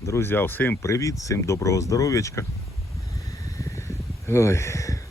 Друзі, всім привіт, всім доброго здоров'ячка. Ой,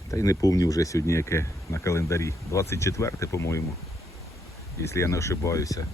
та й не пам'ятаю вже сьогодні яке на календарі. 24, по-моєму, якщо я не ошибаюся.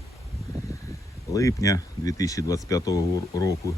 Липня 2025 року.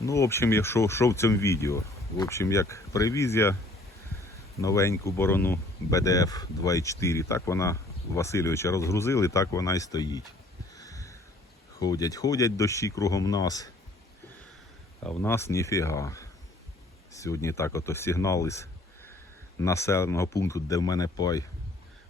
Ну, в общем, я що, в цьому відео? В общем, як привіз новеньку борону BDF 2.4, так вона Васильовича розгрузили, так вона і стоїть. Ходять, ходять дощі кругом нас. А в нас ніфіга. Сьогодні так ото сигнал із населеного пункту, де в мене пай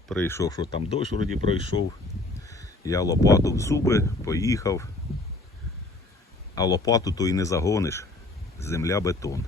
прийшов, що там дощ вроді пройшов. Я лопату в зуби, поїхав. А лопату то і не загониш. Земля бетон.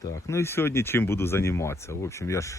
Так, ну і сьогодні чим буду займатися. В общем, я ж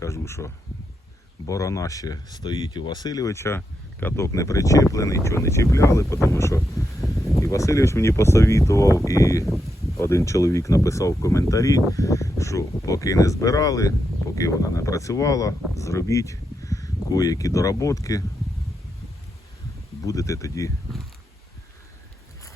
кажу, що борона ще стоїть у Васильовича. Каток не причеплений, нічого не чіпляли, тому що і Васильович мені посовітував, і один чоловік написав в коментарі, що поки не збирали, поки вона не працювала, зробіть кое-які доработки. Будете тоді,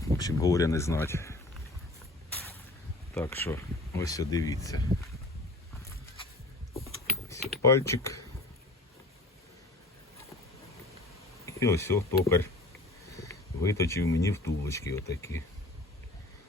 в общем, говоря не знати. Так що, ось дивіться. Ось пальчик. І ось токар виточив мені втулочки отакі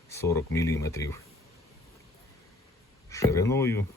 40 мм шириною,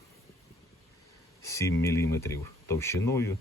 7 мм товщиною.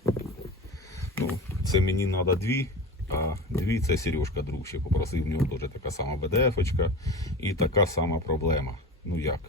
Ну, це мені треба дві, а дві це Сережка друг ще попросив в нього теж така сама БДФ-очка і така сама проблема. Ну як?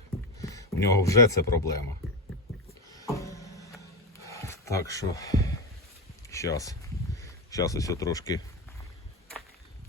В нього вже це проблема. Так що, зараз. Зараз ось я трошки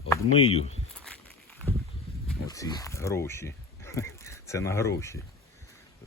одмию оці гроші. Це на гроші.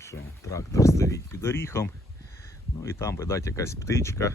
Що трактор стоїть під оріхом. Ну і там видать якась птичка.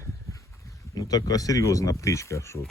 Ну така серйозна птичка, що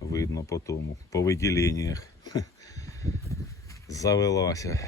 видно по тому, по виділеннях. Завелася.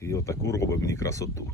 І отаку робить мені красоту.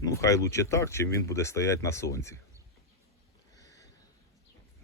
Ну, хай лучше так, чим він буде стояти на сонці.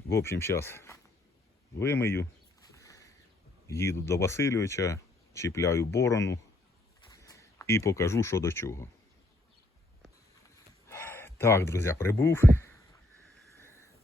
В общем, зараз вимию, їду до Васильовича, чіпляю борону і покажу, що до чого. Так, друзі, прибув.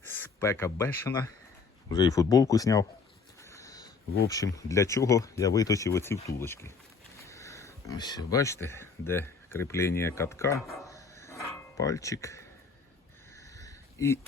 Спека бешена. Вже і футболку зняв. В общем, для чого я виточив оці втулочки. Ось, бачите, де кріплення катка, пальчик. І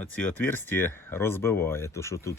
оці отверстия розбиває, то що тут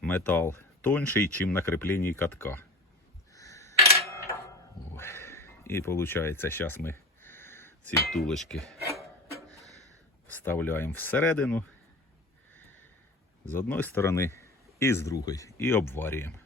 метал тонший, чим на кріпленні катка. І виходить, зараз ми ці втулочки вставляємо всередину з одної сторони і з другої, і обварюємо.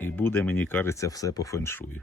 І буде, мені кажеться, все по феншую.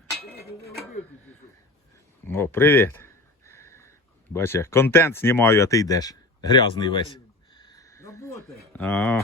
О, привіт! Бачиш, контент знімаю, а ти йдеш. Грязний весь. А,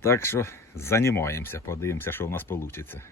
так що займаємося, подивимося, що в нас вийде.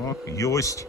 О, Єсть.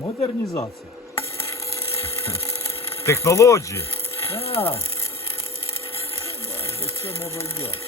Модернизация. Технології. Да. Без чего обойдет.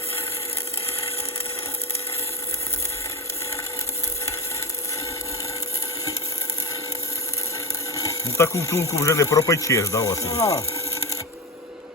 Ну таку втулку вже не пропечеш, да, Василь? Клас.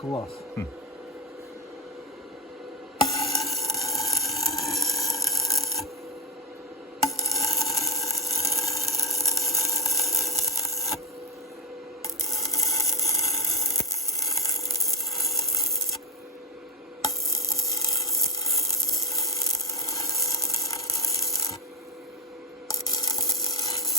Класс.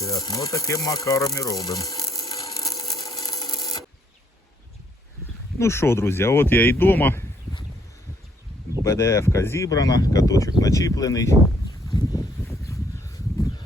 Так, ну таким макаром і робимо. Ну що, друзі, от я і вдома. БДФ-ка зібрана, каточок начіплений.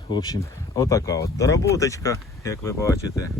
В общем, отака от доработочка, як ви бачите.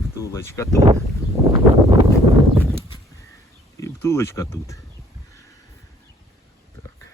Втулочка тут. І втулочка тут. Так.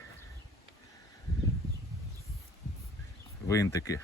Винтики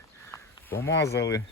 помазали.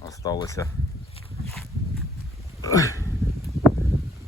Осталося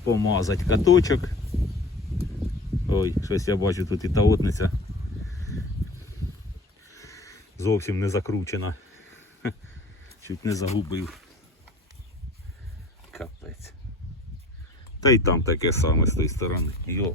помазати каточок. Ой, щось я бачу тут і таотниця. Зовсім не закручена. Чуть не загубив. Капець. Та й там таке саме з тої сторони. Йо.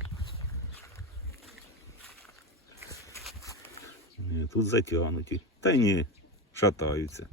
Тут затягнуті. Та ні, шатаються.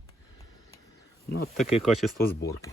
Ну, от таке качество зборки.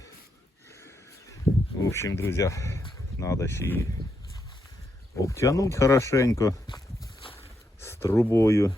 В общем, друзья, надо ще її обтянуть хорошенько з трубою.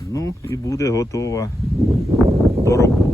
Ну і буде готова до роботи.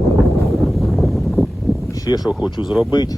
Ще що хочу зробити.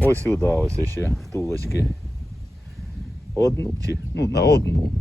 Ось сюди, ось ще втулочки. Одну чи? Ну, на одну.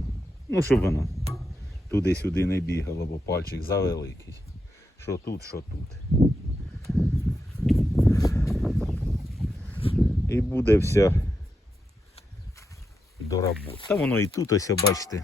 Ну, щоб вона туди-сюди не бігала, бо пальчик завеликий. Що тут, що тут. І буде все до роботи. Та воно і тут ось, бачите,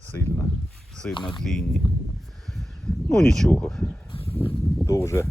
сильно, сильно длінні. Ну нічого. То вже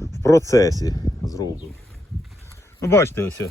в процесі зробимо. Ну бачите ось,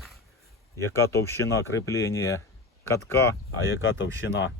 яка товщина кріплення катка, а яка товщина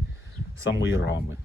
самої рами.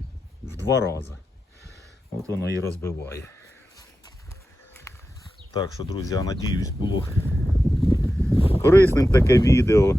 В два рази. От воно і розбиває. Так що, друзі, я надіюсь, було корисним таке відео.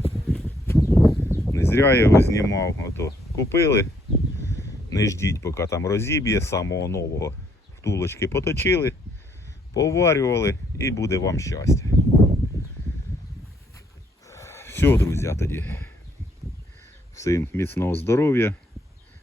Не зря я його знімав. Ото купили. Не ждіть, поки там розіб'є самого нового. Втулочки поточили, поварювали і буде вам щастя. Все, друзі, тоді. Всім міцного здоров'я,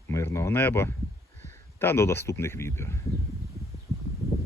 мирного неба та до наступних відео.